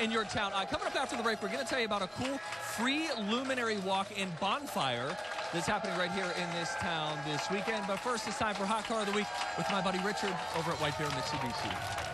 in your town. Uh, coming up after the break, we're going to tell you about a cool free luminary walk in bonfire that's happening right here in this town this weekend. But first, it's time for Hot Car of the Week with my buddy Richard over at White Bear Mitsubishi.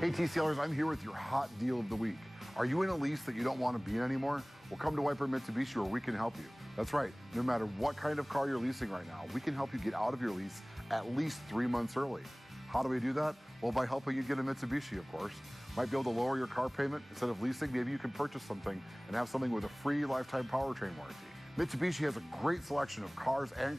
Hey TCLers, I'm here with your hot deal of the week. Are you in a lease that you don't want to be in anymore? Well, come to White Bear Mitsubishi where we can help you. That's right. No matter what kind of car you're leasing right now, we can help you get out of your lease at least three months early. How do we do that? Well, by helping you get a Mitsubishi, of course. Might be able to lower your car payment. Instead of leasing, maybe you can purchase something and have something with a free lifetime powertrain warranty. Mitsubishi has a great selection of cars and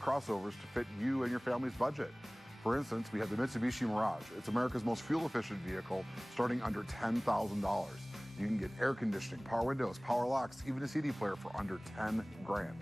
crossovers to fit you and your family's budget. For instance, we have the Mitsubishi Mirage. It's America's most fuel-efficient vehicle, starting under $10,000. You can get air conditioning, power windows, power locks, even a CD player for under 10 grand.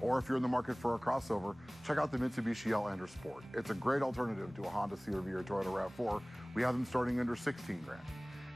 Or if you're in the market for a crossover, check out the Mitsubishi Outlander Sport. It's a great alternative to a Honda CR-V or Toyota RAV4. We have them starting under 16 grand.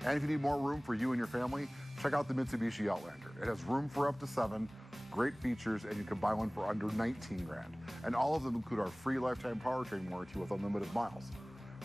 And if you need more room for you and your family, check out the Mitsubishi Outlander. It has room for up to seven, great features, and you can buy one for under 19 grand. And all of them include our free lifetime powertrain warranty with unlimited miles.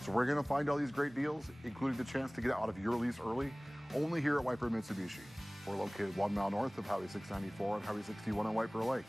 So we're gonna find all these great deals, including the chance to get out of your lease early, only here at Bear Mitsubishi. We're located one mile north of Highway 694 and Highway 61 on Bear Lake.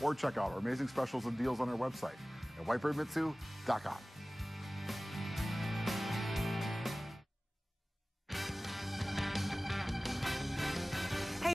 Or check out our amazing specials and deals on our website at whitebearmitsu.com.